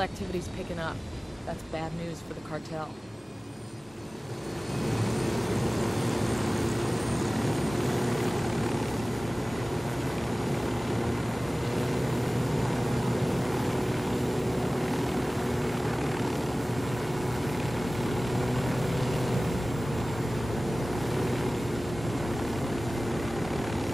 Activity's picking up. That's bad news for the cartel.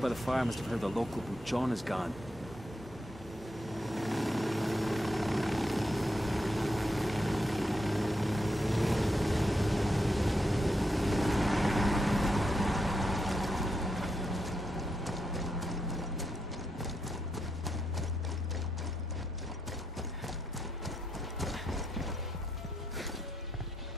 By the fire must have heard the local John is gone.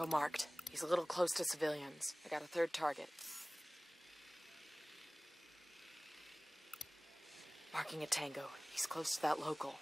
Tango marked. He's a little close to civilians. I got a third target. Marking a Tango. He's close to that local.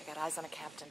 I got eyes on a captain.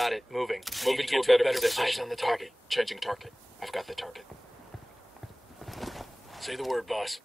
Got it. Moving. Moving to to, a better, Eyes position. on the target. Changing target. I've got the target. Say the word, boss.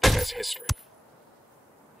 That's history.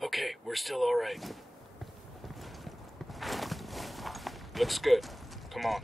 Okay, we're still alright. Looks good. Come on.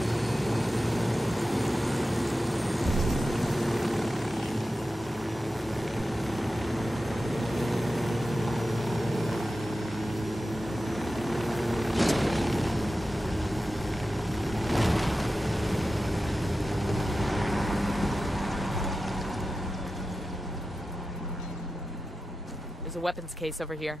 There's a weapons case over here.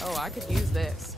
Oh, I could use this.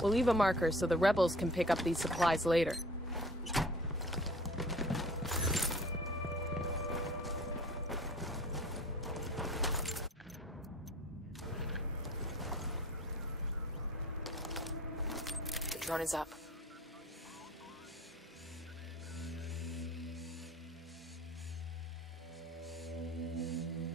We'll leave a marker so the rebels can pick up these supplies later.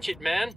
Punch it, man.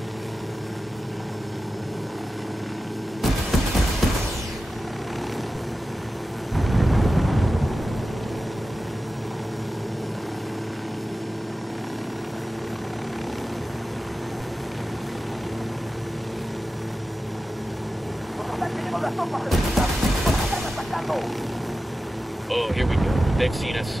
Oh, here we go. They've seen us.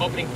Opening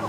We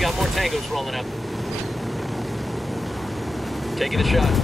got more tangos rolling up. Taking a shot.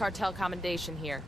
Cartel commendation here.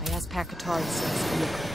I asked Pac Katari to send vehicle.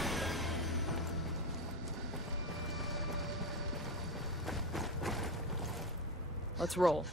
Let's roll.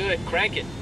Good. Crank it.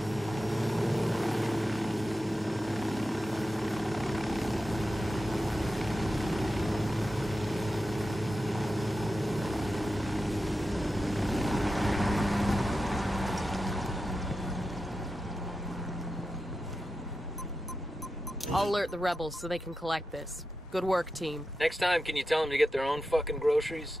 I'll alert the rebels so they can collect this. Good work, team. Next time, can you tell them to get their own fucking groceries?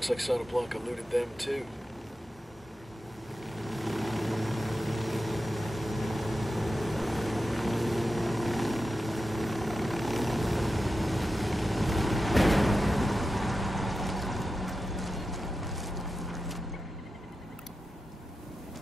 Looks like Santa Blanca looted them too.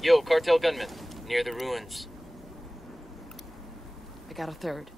Yo, cartel gunman. Near the ruins. I got a third.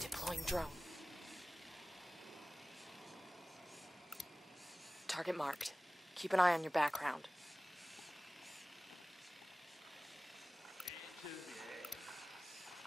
Deploying drone. Target marked. Keep an eye on your background.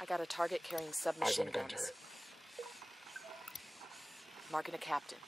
I got a target carrying submachine gun guns. Marking a captain.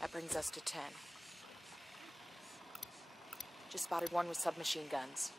That brings us to 10. Just spotted one with submachine guns.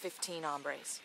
15 hombres.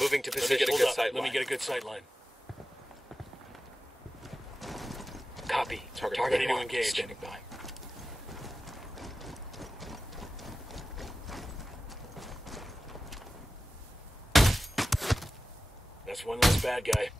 Moving to Let me get a good sight Let me get a good sight line. Copy. Target, Target ready to engage. Standing by. That's one less bad guy.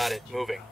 Got it. Moving.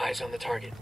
Eyes on the target.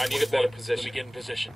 I need a better position. Let me get in position.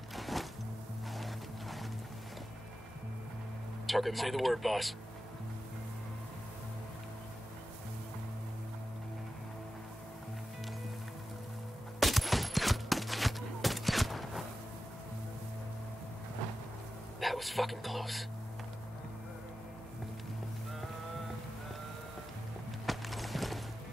Target Say the word, boss.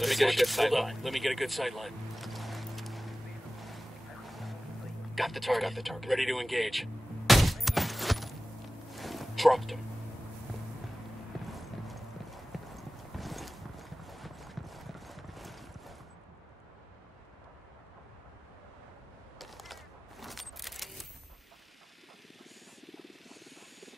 Let me get a good sight line. Let me get a good sight line. Got the target. Got the target. Ready to engage. Dropped him.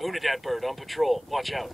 Unidad bird on patrol. Watch out.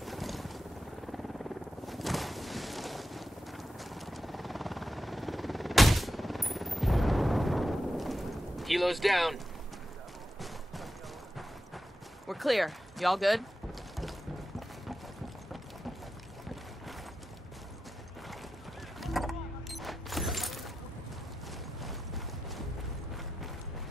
Kilo's down. We're clear. Y'all good?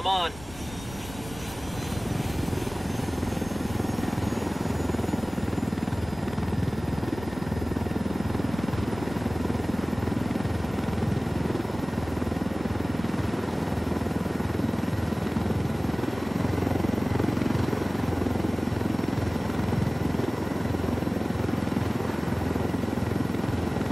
I'm on.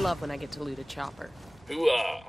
Love when I get to loot a chopper. Hooah!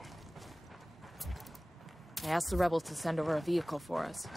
I asked the rebels to send over a vehicle for us.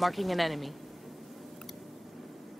Marking an enemy.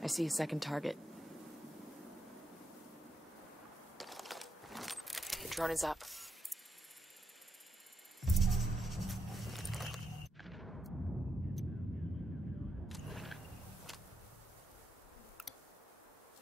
I see a second target. The drone is up.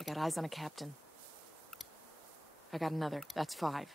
I got eyes on a captain. I got another. That's five.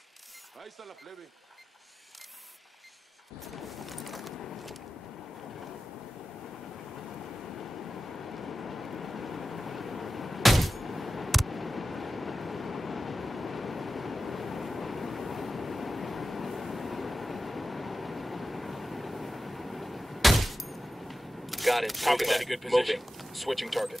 Got it. Target's Moving. at a good position. Moving. Switching target.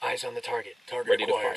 Eyes on the target. Target Ready acquired.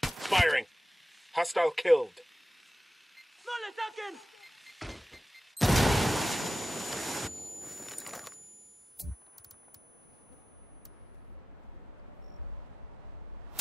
to fire. Firing. Hostile killed.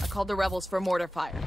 I called the rebels for mortar fire.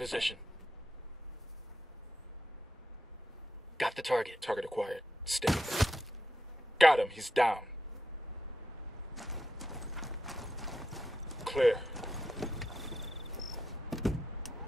Position. Get in position. Got the target. Target acquired. Stay. Got him. He's down. Clear.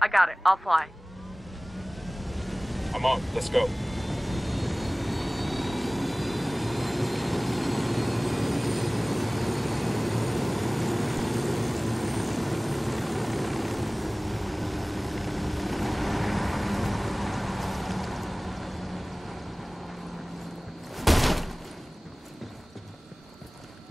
I got it. I'll fly. I'm on. Let's go.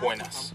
Buenas.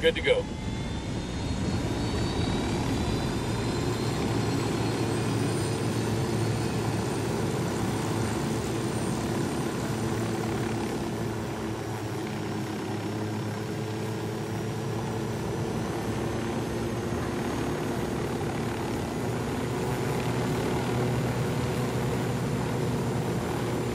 Good to go.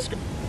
Let's go.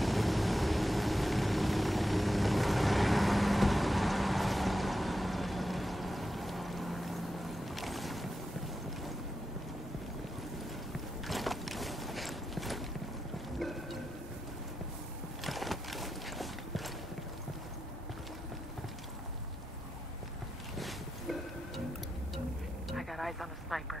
Sniper.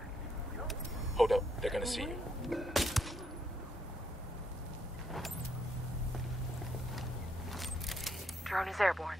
Hold up, they're gonna see you. Drone is airborne.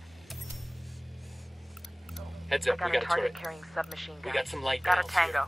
Heads up, we got a target turret. carrying submachine We gun. got some light Got a rounds here. tango.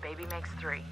Baby makes three.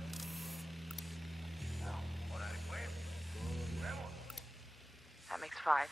That makes five.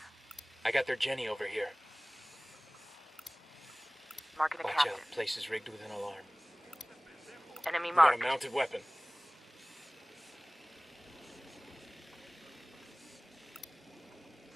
I got their Jenny over here. Marking a Watch captain. out, place is rigged with an alarm. We got a mounted weapon.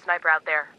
Sniper out there.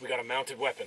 We got a mounted weapon.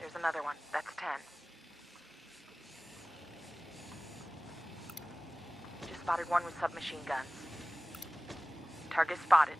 There's another one. That's ten. Just spotted one with submachine guns. Target spotted.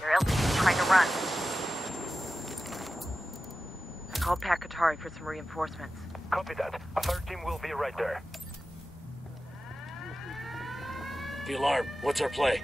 Your LT is trying to run. I called Pac Katari for some reinforcements. Copy that. A third team will be right there. The alarm. What's our play?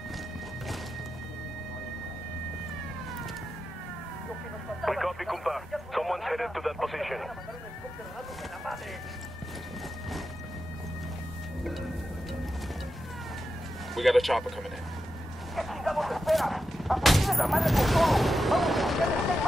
Chopper coming in.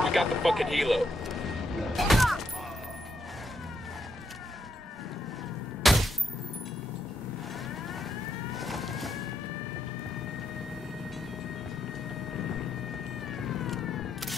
We got the fucking helo.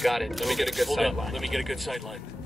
Got it. Let me get a good Hold up. line. Let me get a good sight line.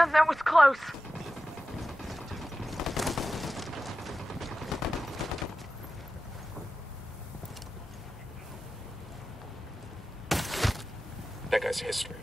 Damn, that was close. That guy's history.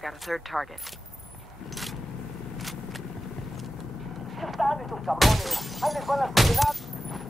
Got a third target.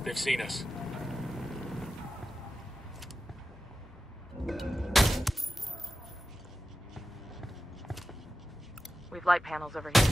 They've seen us. We've light panels over here.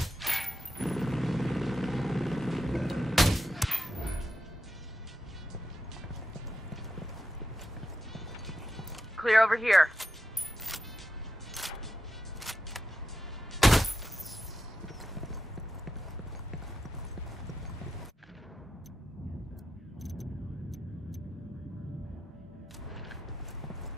Clear over here.